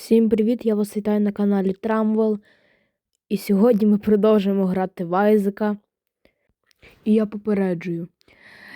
Всім привіт! Я вас вітаю на каналі Трамвел. І сьогодні ми продовжуємо грати в Айзека. І я попереджую.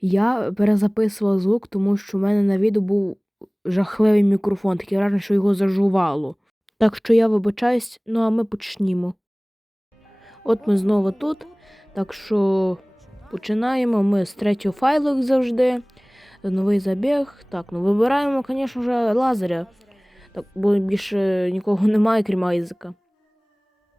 Я перезаписував звук, тому що в мене на відео був жахливий мікрофон, таке враження, що його зажувало. Так що я вибачаюсь, ну а ми почнімо. От ми знову тут. Так що починаємо ми з третього файлу, завжди. Новий забіг. Так, ну вибираємо, звісно лазаря. Бо більше нікого немає, крім Айзека.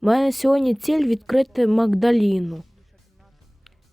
У мене сьогодні ціль відкрити Магдаліну.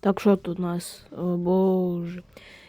Так, що тут у нас? О боже.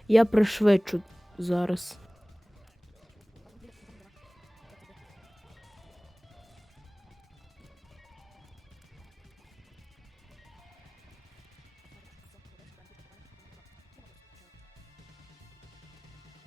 Я пришвидшу зараз.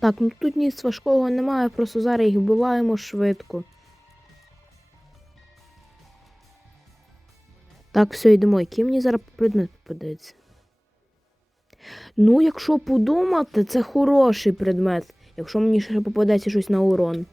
Так, ну тут ніц важкого немає, просто зараз їх вбиваємо швидко. Так, все, йдемо. Який мені зараз предмет попадається? Ну, якщо подумати, це хороший предмет. Якщо мені ще попадеться щось на урон.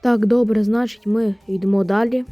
Так, добре, значить, ми йдемо далі.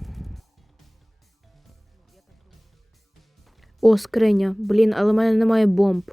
О, скриня. Блін, але в мене немає бомб.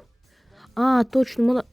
А, точно, можна. А, так,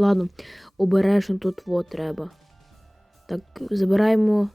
ладно. Обережно тут во треба. Так, забираємо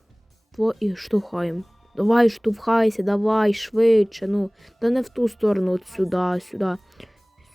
тво і штовхаємо. Давай, штовхайся, давай, швидше. Ну, та не в ту сторону, от сюди, сюди.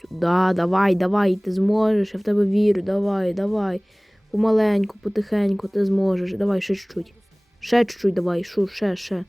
Сюди, давай, давай, ти зможеш, я в тебе вірю, давай, давай. Помаленьку, потихеньку, ти зможеш. Давай, ще чуть-чуть. Ще чуть-чуть давай, шу, ще, ще.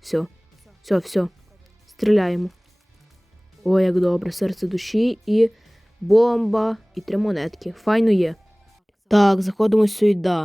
Все, все, все. Стріляємо. Ой, як добре, серце душі і бомба, і три монетки. Файно є. Так, заходимо сюди.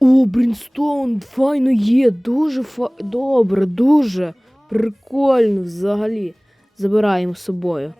О, Брінстоун, файно є. Дуже фа... добре, дуже прикольно взагалі. Забираємо з собою.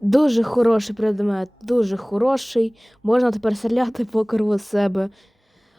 Дуже хороший предмет, дуже хороший. Можна тепер стріляти покерво себе.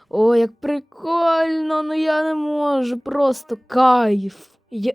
О, як прикольно, ну я не можу, просто кайф. Я...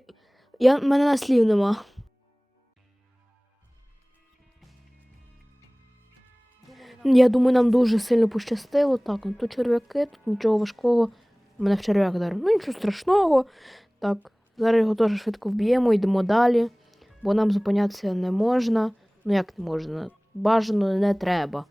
Я... мене на слів нема. Я думаю, нам дуже сильно пощастило. Так, ну тут черв'яки, тут нічого важкого. У Мене в черв'як дарив. Ну нічого страшного. Так, зараз його теж швидко вб'ємо, йдемо далі, бо нам зупинятися не можна. Ну як не можна? Бажано не треба.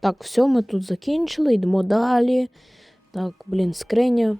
Так, все, ми тут закінчили, йдемо далі. Так, блін, скриня.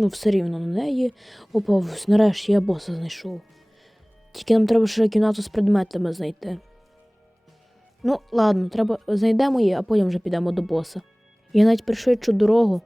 Ну, все рівно на неї. Опа, нарешті я боса знайшов. Тільки нам треба ще кімнату з предметами знайти. Ну, ладно, треба знайдемо її, а потім вже підемо до боса. Я навіть пришвидшу дорогу.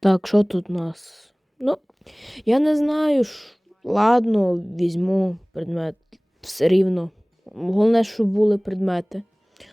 Так, що тут у нас? Ну, я не знаю. Ладно, візьму предмет. Все рівно. Головне, щоб були предмети.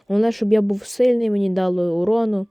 Головне, щоб я був сильний, мені дало урону.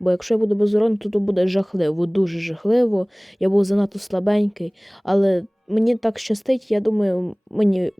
Бо якщо я буду без урону, то, то буде жахливо, дуже жахливо. Я був занадто слабенький. Але мені так щастить, я думаю, мені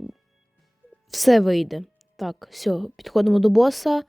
все вийде. Так, все, підходимо до боса.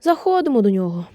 Заходимо до нього.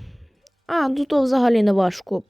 А, ну то взагалі не важко.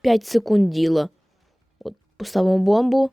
5 секунд діла. Поставимо бомбу.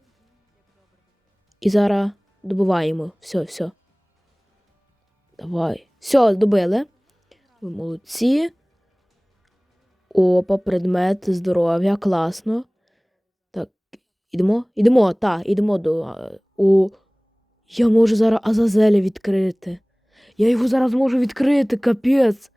І зараз добиваємо. Все, все. Давай. Все, добили. Ви молодці. Опа, предмет здоров'я, класно. Так, ідемо? Ідемо, так, ідемо до. О, я можу зараз Азазеля відкрити. Я його зараз можу відкрити, капець.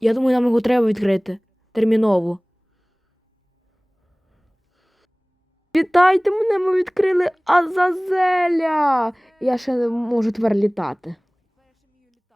Я думаю, нам його треба відкрити. Терміново. Вітайте мене, ми відкрили Азазеля. Я ще не можу тепер літати.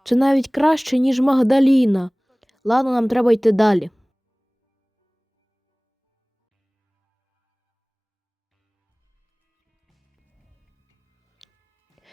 Чи навіть краще, ніж Магдаліна. Ладно, нам треба йти далі.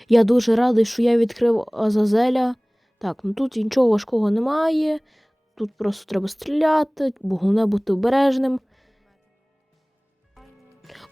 Я дуже радий, що я відкрив Азазеля. Так, ну тут нічого важкого немає. Тут просто треба стріляти, бо головне бути обережним.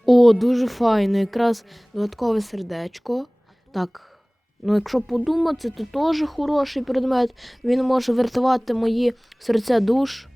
О, дуже файно. Якраз додаткове сердечко. Так. Ну, якщо подумати, то теж хороший предмет. Він може врятувати мої серця душ.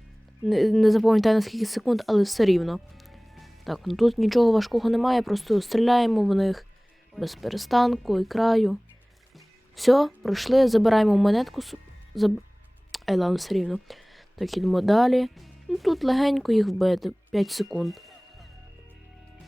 Не, не запам'ятаю на скільки секунд, але все рівно. Так, ну тут нічого важкого немає, просто стріляємо в них без перестанку і краю. Все, пройшли, забираємо монетку. Заб... Ай, ладно, все рівно. Так, ідемо далі. Ну тут легенько їх вбити. 5 секунд.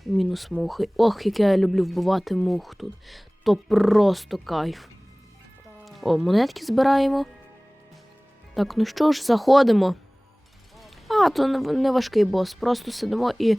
Мінус мухи. Ох, як я люблю вбивати мух тут. То просто кайф. О, монетки збираємо. Так, ну що ж, заходимо. А, то не, важкий бос. Просто сидимо і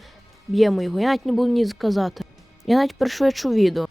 б'ємо його. Я навіть не буду ні сказати. Я навіть пришвидшу відео.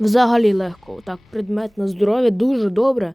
Взагалі легко. Так, предмет на здоров'я дуже добре.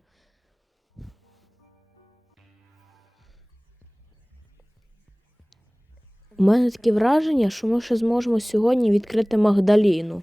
У мене таке враження, що ми ще зможемо сьогодні відкрити Магдаліну.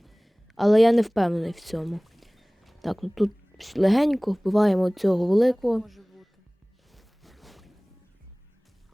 Але я не впевнений в цьому. Так, ну тут легенько вбиваємо цього великого.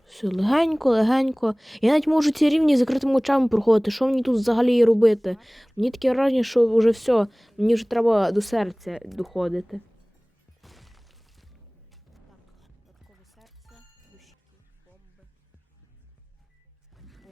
Все легенько, легенько. Я навіть можу ці рівні закритими очами проходити. Що мені тут взагалі робити? Мені таке враження, що вже все, мені вже треба до серця доходити.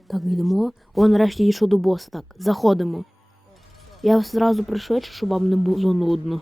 Так, йдемо. О, нарешті дійшов до боса. Так, заходимо. Я зразу пришвидшу, щоб вам не було нудно.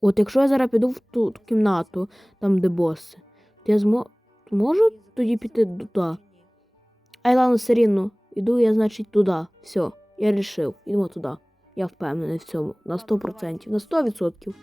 От якщо я зараз піду в ту кімнату, там де боси, то я змо... зможу тоді піти туди. Ай, ладно, все. Іду я, значить, туди. Все, я рішив. Ідемо туди. Я впевнений в цьому. На 100%. На 100%.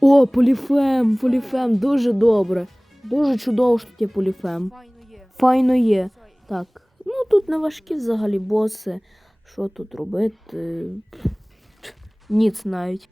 О, поліфем, поліфем, дуже добре. Дуже чудово, що тут є поліфем. Файно є. Так, ну тут не важкі взагалі боси. Що тут робити? Ніц навіть.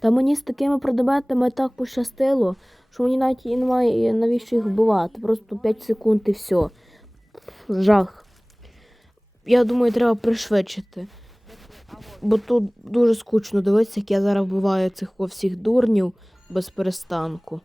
Та мені з такими предметами так пощастило, що мені навіть і немає навіщо їх вбивати. Просто 5 секунд і все. Жах. Я думаю, треба пришвидшити. Бо тут дуже скучно дивитися, як я зараз вбиваю цих всіх дурнів без перестанку.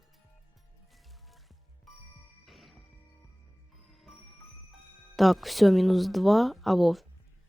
Так, все, мінус 2. Або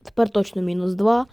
тепер точно мінус 2.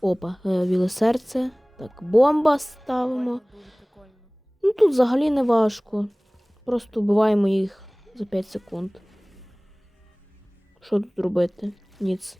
Опа, е, біле серце. Так, бомба ставимо. Ну тут взагалі не важко. Просто вбиваємо їх за 5 секунд. Що тут робити? Ніц.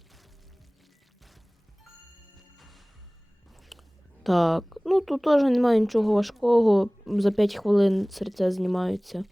Так, ну тут теж немає нічого важкого. За 5 хвилин серця знімаються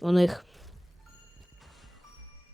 у них.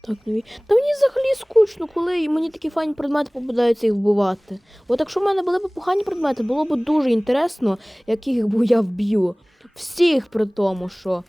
Так, нові. Та мені взагалі скучно, коли мені такі файні предмети попадаються їх вбивати. От якщо в мене були б погані предмети, було б дуже інтересно, яких я вб'ю. Всіх при тому, що.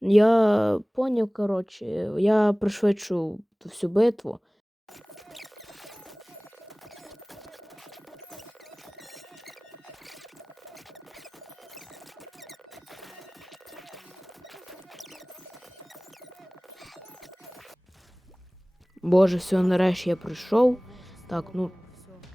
Я поняв, коротше, я пришвидшу всю битву. Боже, все, нарешті я прийшов. Так, ну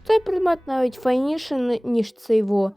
цей предмет навіть файніше, ніж цей во.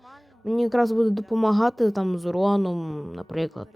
Мені якраз буде допомагати там з уроном, наприклад.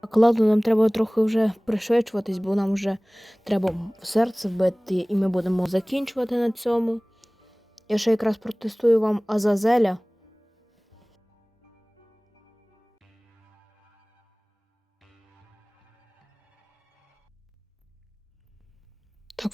Так, ладно, нам треба трохи вже пришвидшуватись, бо нам вже треба серце вбити, і ми будемо закінчувати на цьому. Я ще якраз протестую вам Азазеля.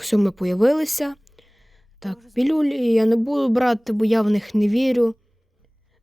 Так, все, ми появилися. Так, пілюлі я не буду брати, бо я в них не вірю.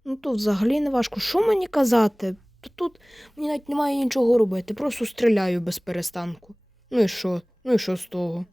Ну то взагалі не важко. Що мені казати? То Тут мені навіть немає нічого робити, просто стріляю без перестанку. Ну і що? Ну і що з того?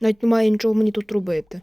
Навіть немає нічого мені тут робити.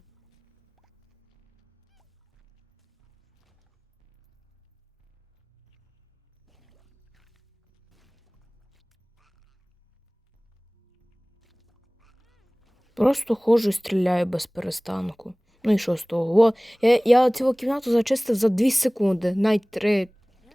Просто ходжу і стріляю без перестанку. Ну і що з того? Во, я, я цю кімнату зачистив за 2 секунди, навіть 3,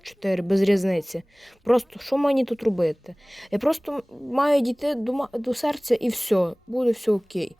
4, без різниці. Просто що мені тут робити? Я просто маю дійти до, до серця і все, буде все окей.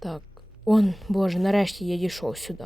Так, он, боже, нарешті я дійшов сюди.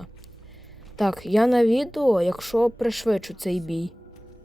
Так, я на відео, якщо пришвидшу цей бій.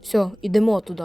Все, ідемо туди.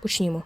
Почнімо.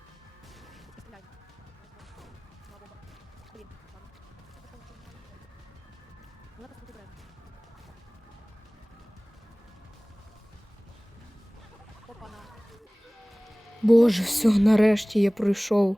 Боже, все, нарешті я пройшов.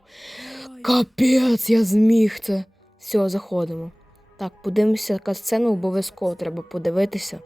Капець, я зміг це. Все, заходимо. Так, подивимося касцену, обов'язково треба подивитися.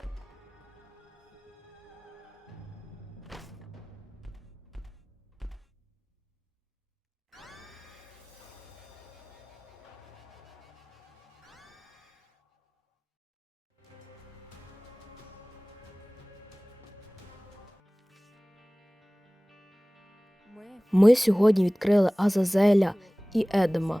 Ми сьогодні відкрили Азазеля і Едема.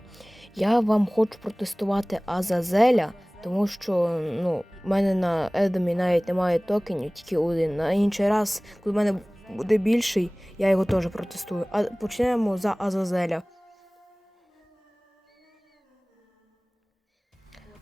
Я вам хочу протестувати Азазеля, тому що ну, в мене на Едемі навіть немає токенів, тільки один. На інший раз, коли в мене буде більший, я його теж протестую. А почнемо за Азазеля.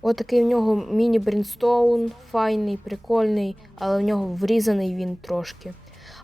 От в нього міні Брінстоун, файний, прикольний, але в нього врізаний він трошки.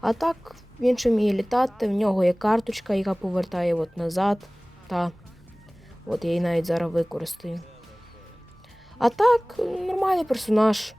А так, він ще вміє літати, в нього є карточка, яка повертає от назад. Та от я її навіть зараз використаю. А так, нормальний персонаж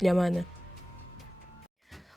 для мене.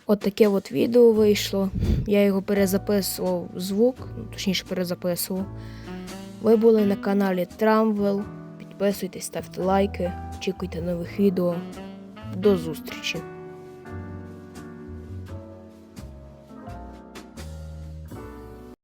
От таке от відео вийшло. Я його перезаписував звук, ну, точніше перезаписував. Ви були на каналі Трамвел. Підписуйтесь, ставте лайки, очікуйте нових відео. До зустрічі!